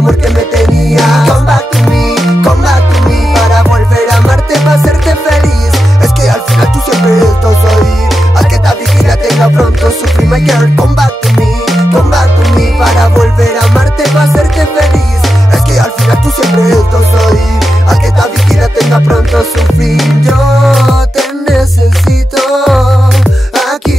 amor que me tenía? Come back to me, come back to me. Para volver a amarte, para hacerte feliz. Es que al final tú siempre estás ahí. Al que esta vigilia tenga pronto sufrir my girl. Come back to me, come back to me. Para volver a amarte, para hacerte feliz. Es que al final tú siempre estás ahí. Al que esta vigilia tenga pronto su fin. Yo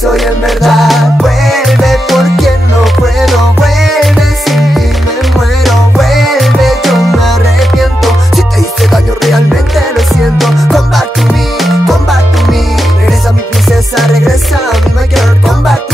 soy en verdad. Vuelve porque no puedo Vuelve. Sin ti me muero Vuelve. Yo me arrepiento. Si te hice daño realmente lo siento. Come back to me, come back to me. Regresa mi princesa, regresa a mi girl Come back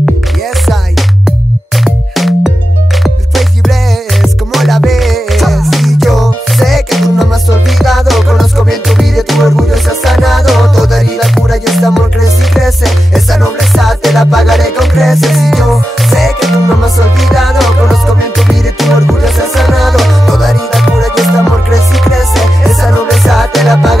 creces Y yo sé que tú no me has olvidado. Conozco bien tu vida y tu orgullo se ha sanado. Toda herida cura y este amor crece y crece. Esa nobleza te la pagaré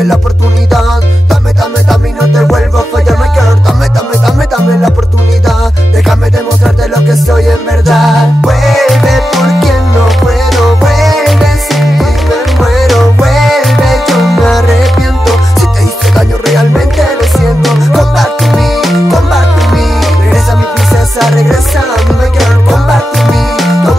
dame, la oportunidad. Dame, dame, dame y no te vuelvo a fallar, my girl. Dame, dame, dame, dame la oportunidad. Déjame demostrarte lo que soy en verdad. Vuelve porque no puedo, vuelve ti me muero, vuelve yo me arrepiento. Si te hice daño realmente lo siento. Come back to me, come back to me. Regresa mi princesa, regresa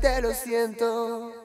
realmente lo siento.